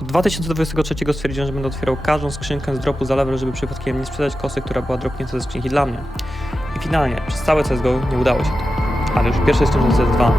Od 2023 stwierdziłem, że będę otwierał każdą skrzynkę z dropu za level, żeby przypadkiem nie sprzedać kosy, która była dropnięta ze skrzynki dla mnie. I finalnie, przez całe CSGO nie udało się to. Ale już w pierwszej skrzynce CS2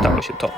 stało się to.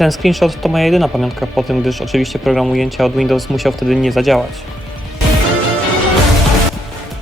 Ten screenshot to moja jedyna pamiątka po tym, gdyż oczywiście program ujęcia od Windows musiał wtedy nie zadziałać.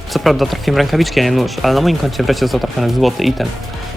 Co prawda trafiłem rękawiczki, a nie nóż, ale na moim koncie wreszcie został trafiony złoty item.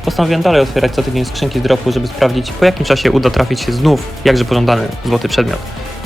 Postanowiłem dalej otwierać co tydzień skrzynki z dropu, żeby sprawdzić po jakim czasie uda trafić się znów jakże pożądany złoty przedmiot.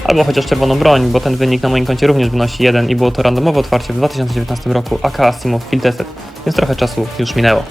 Albo chociaż czerwoną broń, bo ten wynik na moim koncie również wynosi 1 i było to randomowe otwarcie w 2019 roku aka Simov Field Tested, więc trochę czasu już minęło.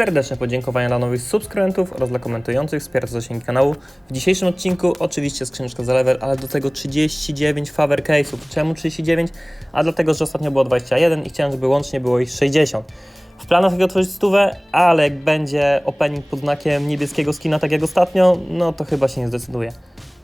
Serdeczne podziękowania dla nowych subskrybentów oraz dla komentujących, wspierających zasięgi kanału. W dzisiejszym odcinku oczywiście skrzyneczka za level, ale do tego 39 favor case'ów. Czemu 39? A dlatego, że ostatnio było 21 i chciałem, żeby łącznie było ich 60. W planach ich otworzyć stówę, ale jak będzie opening pod znakiem niebieskiego skina, tak jak ostatnio, no to chyba się nie zdecyduje.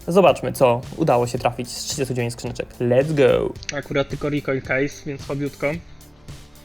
Zobaczmy, co udało się trafić z 39 skrzyneczek. Let's go! Akurat tylko recoil case, więc słabiutko.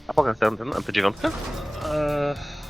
A pokaż ten, ten MP9? Eee,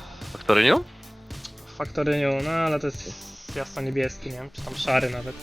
W Factoryniu, no ale to jest jasno-niebieski, nie wiem, czy tam szary nawet.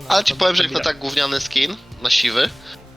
No, Ale ci to- powiem, że to jak na tak gówniany skin, na siwy,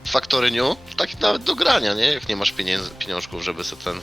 w Factoryniu, tak nawet do grania, nie? Jak nie masz pieniędzy, pieniążków, żeby sobie ten...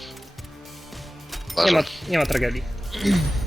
Nie ma, nie ma tragedii.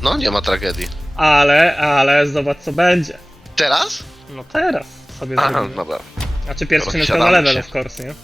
No, nie ma tragedii. Ale, ale zobacz co będzie. Teraz? No teraz sobie Aha, zrobimy. dobra. Znaczy pierwszy na level się. of course, nie?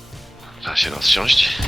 Trzeba się rozsiąść.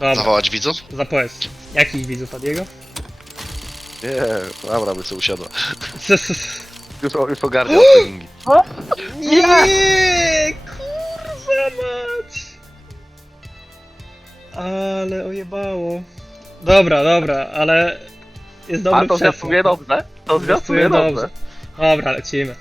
Dobra, Zawołać widzów? za PS. Jakich widzów Adiego? Nie, dobra, by sobie usiadła. S-s-s. Już, już ogarniam te gingi. Nie, kurwa mać. Ale ojebało. Dobra, dobra, ale jest dobry A to przesłon. zwiastuje dobrze? To Zwiastuje dobrze. Dobra, lecimy.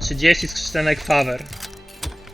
30 skrzydenek Faver.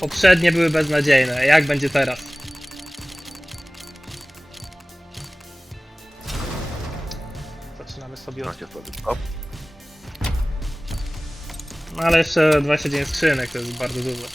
Poprzednie były beznadziejne. Jak będzie teraz? Zaczynamy sobie od... Macie sobie stop. No ale jeszcze 29 skrzynek to jest bardzo dużo.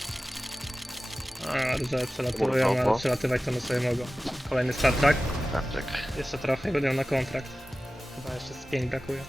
A, przelatują, ale przelatywać to one sobie mogą. Kolejny Star Trek. Jeszcze trochę i na kontrakt. Chyba jeszcze z 5 brakuje.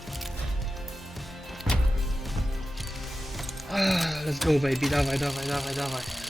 Ah, Let's go baby, dawaj, dawaj, dawaj, dawaj.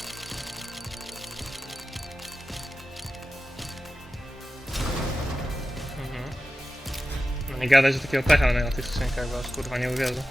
No nie gadaj, że takiego pecha na tych skrzynkach, bo aż kurwa nie uwierzę.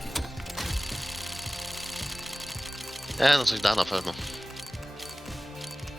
Nie, no coś da na pewno.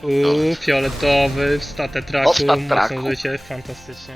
Uuu, fioletowy w statę O, w traku, mocno życie, fantastycznie.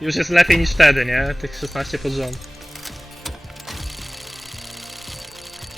Już jest lepiej niż wtedy, nie? Tych 16 pod rząd.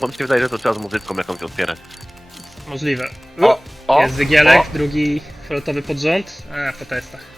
Bo mi się wydaje, że to trzeba z muzyczką jakąś otwierać. Możliwe. O, o, jest Zygielek, o. drugi fioletowy pod rząd. A, po testach.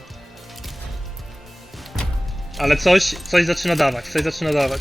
Ale coś, coś zaczyna dawać, coś zaczyna dawać.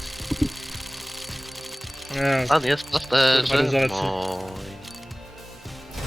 Nie, Pan jest w Kurwa, plasterze różowe psy. mój.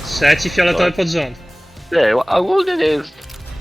trzeci fioletowy pod rząd. Nie, ogólnie nie jest...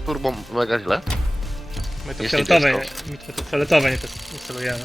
Turbo mega źle. My to Jest fioletowe, nie, my to fioletowe nie, tes- nie celujemy.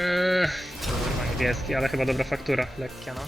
Eee, kurwa niebieski, ale chyba dobra faktura, lekkia no.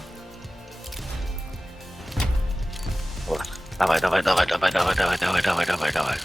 Dawaj, dawaj, dawaj, dawaj, dawaj, dawaj, dawaj, dawaj, dawaj, dawaj.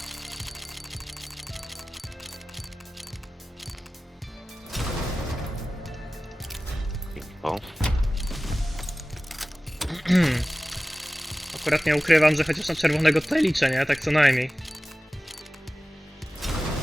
Akurat nie ukrywam, że chociaż na czerwonego tutaj liczę, nie? Tak co najmniej.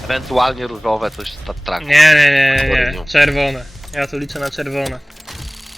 ewentualnie różowe coś z Star Treku. Nie, nie, nie, nie, Czerwone. nie. Czerwone. Ja tu liczę na czerwone.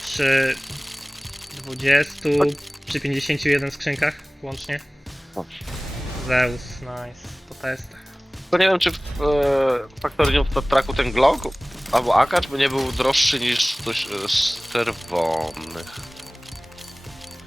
Przy 20, przy 51 skrzynkach łącznie. Zeus, nice. Po testach. To nie wiem, czy w e, Factoryniu w Treku ten Glock albo Akacz by nie był droższy niż coś e, z czerwonych.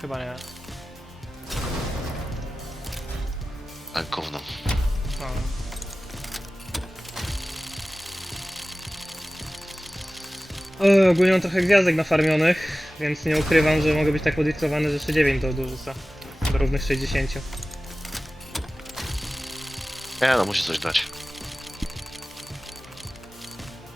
Chyba nie. Ale gówno. No. O, ogólnie mam trochę gwiazdek nafarmionych, więc nie ukrywam, że mogę być tak podyktowany, że jeszcze 9 do dorzucę. Do równych 60. Nie no, musi coś dać.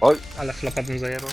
Oj, Ale flapa bym zajebał.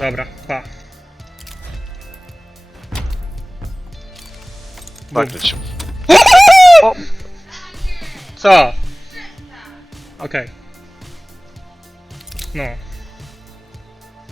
Dobra, pa. Bum. tak się. Co? Okej. No,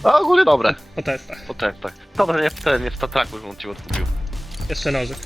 A ogólnie dobre, po testach. po testach. To nie w ten, nie w tatraku, że on ci odkupił. Jeszcze nożyk.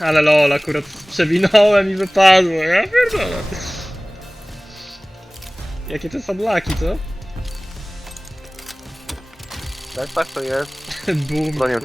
Ale lol, akurat przewinąłem i wypadło, ja pierdolę. Jakie to są laki, co? Tak, tak to jest. Boom. No nie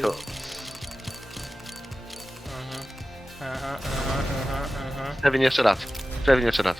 Przewin jeszcze raz. Przewin jeszcze raz.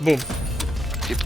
Boom. Hit.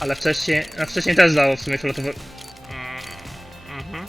Ale wcześniej, a wcześniej też dało w sumie fioletowo... Mm, Mhm.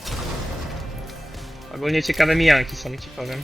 Ogólnie ciekawe mijanki są, ci powiem.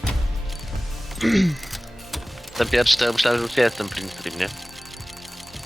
Ten pierwszy to ja myślałem, że już jest ten print stream, nie?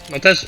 No też...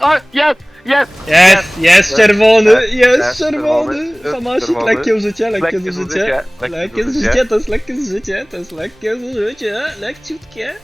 O, jest! Jest! Jest, jest czerwony, jest, czerwony! czerwony, Hamasik, czerwony. lekkie użycie, lekkie Lekkie zużycie. zużycie, lekkie zużycie. to jest lekkie zużycie, to jest lekkie zużycie, lekciutkie.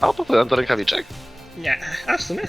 A to to do rękawiczek? Nie, a w sumie?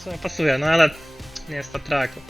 W sumie pasuje, no ale nie jest to traku.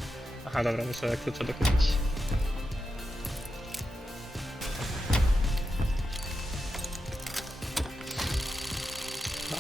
Aha, dobra, muszę klucze dokupić.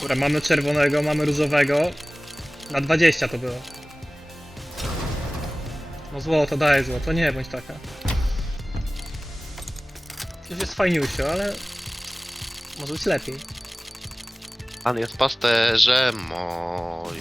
Dobra, mamy czerwonego, mamy różowego. Na 20 to było. No złoto, daj złoto, nie bądź taka. Już jest fajniusio, ale... Może być lepiej. Pan jest pasterzem moi.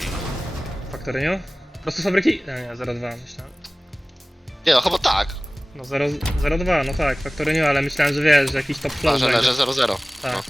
Faktorynio? Prosto z fabryki? Nie, nie, 02 myślałem. Nie no, chyba tak. No 0, 02, no tak, Faktorynio, ale myślałem, że wiesz, że jakiś top flow że będzie. leży 0-0. Tak. no.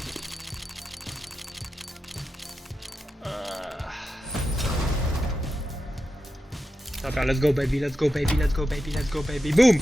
Dobra, let's go baby, let's go baby, let's go baby, let's go baby, boom!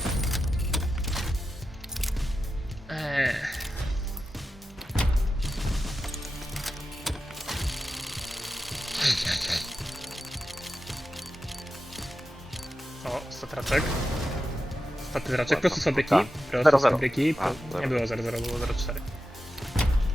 Eee. O, statraczek. Statraczek, prosto z fabryki. Tak. Prosto z 0-0. fabryki. A, Nie dobra. było 0-0, było 0-4.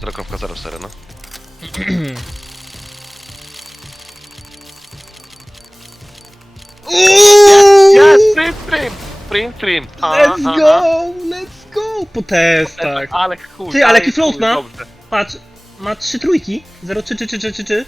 0.04, no. Jest! Print stream! Print stream! A, Let's go! Let's go! Po testach. Ale chuj, Ty, ale jaki float chuj, ma? dobrze. Patrz, ma trzy trójki. 0, 3, 3, 3, 3, 3, 3.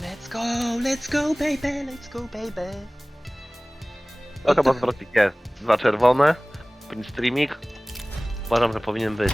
Let's go, let's go baby, let's go baby. No chyba zwrotnik jest. Dwa czerwone. Print streamik. Uważam, że powinien być.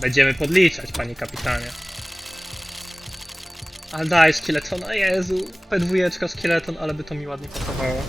Będziemy podliczać, panie kapitanie. Ale daj szkieletona, Jezu. P2 szkieleton, ale by to mi ładnie pasowało.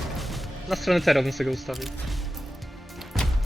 Na stronę Tero bym sobie go ustawił.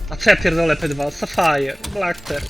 A co ja pierdolę P2? Sapphire, Blackter,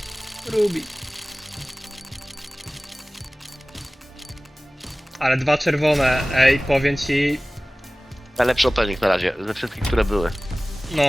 Ruby. Ale dwa czerwone, ej, powiem ci, Najlepszy opening na razie, ze wszystkich, które były. no,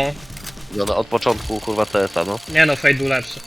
No, no, od początku kurwa CS-a, no. Nie no, Fate był lepszy.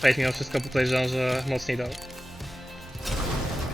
Fate mimo wszystko podejrzewam, że mocniej dał.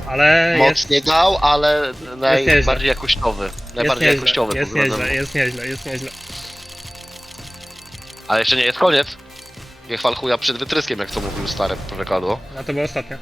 Ale jest, Mocnie dał, ale najbardziej jakościowy. jest Najbardziej nieźle, jakościowy jest nieźle, jest nieźle, jest nieźle. Ale jeszcze nie jest koniec. Nie chwal chuja przed wytryskiem, jak to mówił stare przekładło. A to była ostatnia.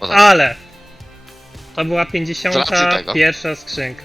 Tak. Ale! To była Z racji tego. 51 skrzynka.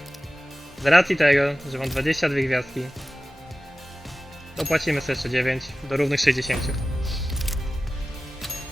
Z racji tego, że mam 22 gwiazdki, dopłacimy sobie jeszcze 9 do równych 60.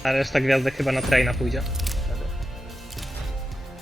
A reszta gwiazdek chyba na traina pójdzie.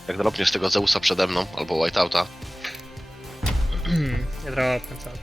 Jak dropniesz tego Zeusa przede mną, albo Whiteouta. Nie dropnę, co ty.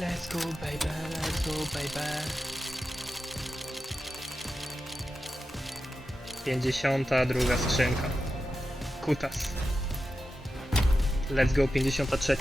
Let's go baby, let's go baby. 52 skrzynka. Kutas. Let's go 53.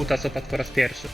Kutas opadł po raz pierwszy.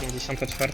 54.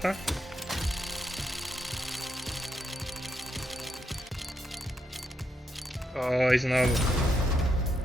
Oj, znowu.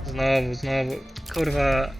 Znowu, znowu. Kurwa.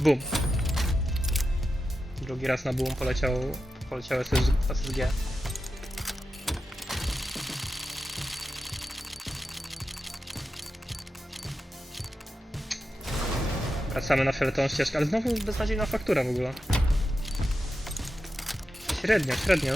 Bum. Drugi raz na boom poleciał, poleciał SSG. Wracamy na fioletową ścieżkę, ale znowu beznadziejna faktura w ogóle. Średnio, średnio.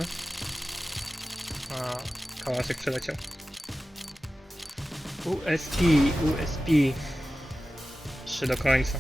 A, kałaszek przeleciał. USP, USP. 3 do końca.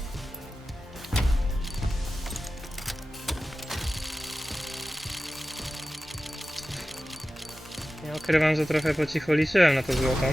Nie ukrywam, że trochę po cichu liczyłem na to złoto.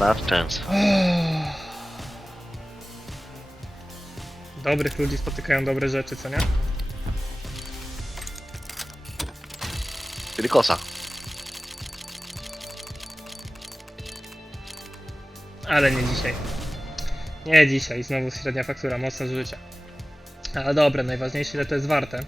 Last chance. Dobrych ludzi spotykają dobre rzeczy, co nie? Czyli kosa. Ale nie dzisiaj. Nie dzisiaj, znowu średnia faktura, mocne zużycie. Ale dobre, najważniejsze ile to jest warte.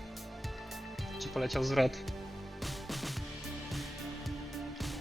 Czy poleciał zwrot?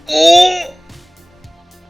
O!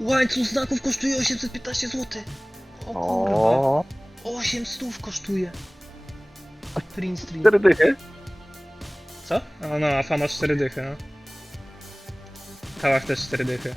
Łańcuch znaków kosztuje 815 zł. O kurwa. O, 8 stów kosztuje. Print stream. cztery dychy. Co? A no, a fama 4 dychy, no. Kałach też 4 dychy.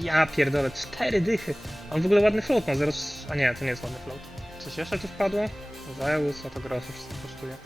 Ja pierdolę, 4 dychy. On w ogóle ładny float ma, 0... A nie, to nie jest ładny float. Coś jeszcze tu wpadło? Zeus, a to groszy wszystko kosztuje.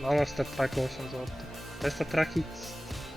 No, no, step tracku 8 zł. Te step tracki...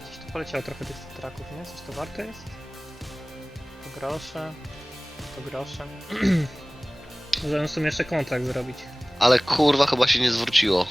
Gdzieś tu poleciało trochę tych step tracków, nie? Coś to warte jest? To grosze... To grosze... Możemy w sumie jeszcze kontrakt zrobić. Ale kurwa chyba się nie zwróciło.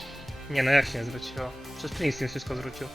Nie no, jak się nie zwróciło? Przez Princeton wszystko zwrócił.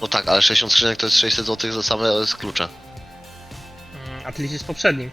No tak, ale 60 skrzynek to jest 600 zł za same z klucze. Mm, A ty liczysz z poprzednim.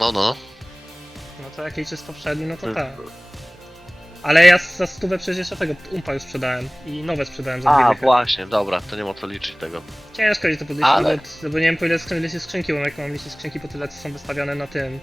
No. No to jak z poprzednim, no to Hmm. tak. Ale ja za stówę przecież jeszcze tego umpa już sprzedałem i nowe sprzedałem za dwie A, dychy. właśnie, dobra, to nie ma co liczyć tego. Ciężko jest to podliczyć, Ale- bo, bo nie wiem po ile skrzyn- liczy skrzynki, bo jak mam liczyć skrzynki po tyle co są wystawione na tym.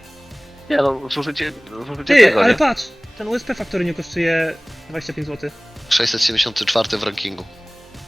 Nie no, słuchajcie, słuchajcie Ty, tego, ale nie? patrz! Ten USP Factory nie kosztuje 25 zł. 674 w rankingu.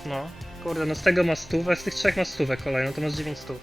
No. Kurde, no z tego masz stówę, z tych trzech masz stówę kolejną, to masz 9 stów.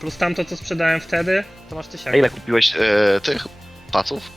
Plus tamto co sprzedałem wtedy, to masz A tysiak. ile kupiłeś e, tych paców?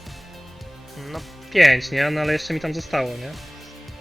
No 5, nie? No ale jeszcze mi tam zostało, nie?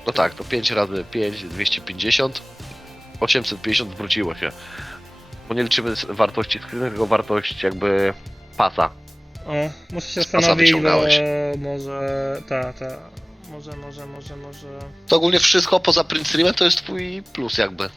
No tak, to 5 razy 5, 250. 850 zwróciło się. Bo nie liczymy z wartości skrynek, tylko wartość jakby pasa. O, muszę się Z pasa zastanowić, bo wyciągałeś. może... Ta, ta... Może, może, może, może... To ogólnie wszystko poza print streamem to jest twój plus jakby.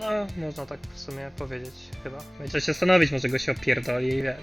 No, można tak w sumie powiedzieć, chyba. Trzeba się zastanowić, może go się opierdoli i wiesz...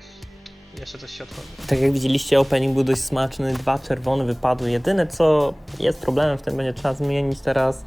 Jeszcze coś się otworzy. Tak jak widzieliście, opening był dość smaczny, dwa czerwone wypadły. Jedyne co jest problemem w tym będzie trzeba zmienić teraz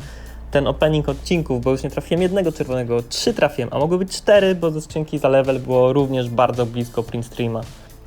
ten opening odcinków, bo już nie trafiłem jednego czerwonego, trzy trafiłem, a mogły być cztery, bo ze skrzynki za level było również bardzo blisko print streama.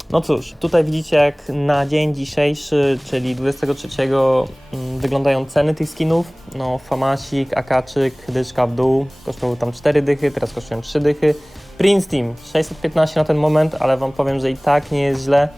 No cóż, tutaj widzicie jak na dzień dzisiejszy, czyli 23 mm, wyglądają ceny tych skinów. No Famasik, Akaczyk, Dyczka w dół, kosztowały tam 4 dychy, teraz kosztują 3 dychy. Prince Team 615 na ten moment, ale Wam powiem, że i tak nie jest źle,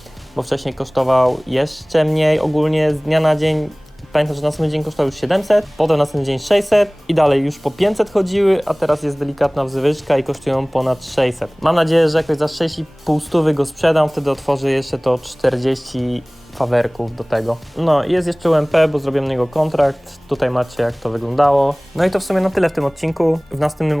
bo wcześniej kosztował jeszcze mniej ogólnie z dnia na dzień. Pamiętam, że na następny dzień kosztował już 700, potem na następny dzień 600 i dalej już po 500 chodziły, a teraz jest delikatna wzwyżka i kosztują ponad 600. Mam nadzieję, że jakoś za 6,5 stówy go sprzedam, wtedy otworzę jeszcze to 40 fawerków do tego. No, jest jeszcze UMP, bo zrobiłem na niego kontrakt. Tutaj macie, jak to wyglądało. No i to w sumie na tyle w tym odcinku. W następnym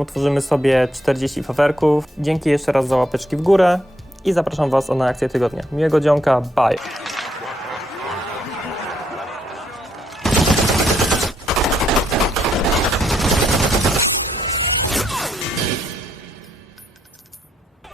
otworzymy sobie 40 fawerków. Dzięki jeszcze raz za łapeczki w górę i zapraszam Was na akcję tygodnia. Miłego dzionka, bye!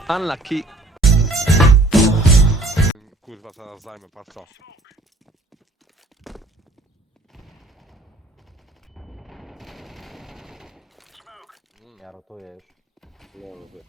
Unlucky. Kurwa, zaraz zajmę, patrz co. Ja rotuję już. Nie lubię.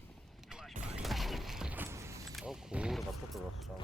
O Kurwa, co to za strzał?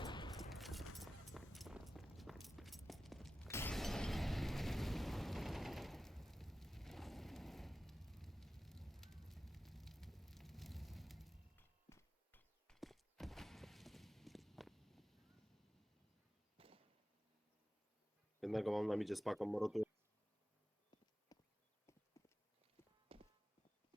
Jednego mam na midzie z paką, morotuję.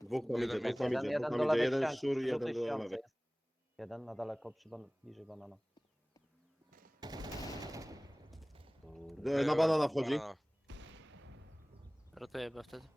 Dwóch na midzie, Jeden dwóch na Jeden, midzie, jeden dwóch do na midzie, lewej jeden ścianki, szczur, jeden żółtej do ściance lewej. jest. Jeden na daleko, przy ban bliżej banana. Kurde. E, Na banana wchodzi, Banana. Rotuję go wtedy.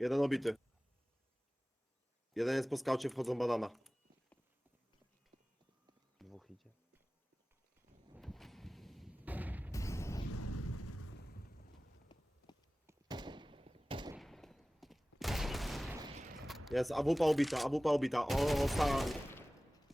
jeden obity. Jeden jest po skaucie, wchodzą banana. Jest AWP obita, AWP obita. O, osta...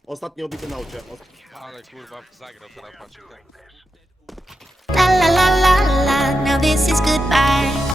Ostatni obity na Ale kurwa, zagrał teraz. La la la la la, now this is good.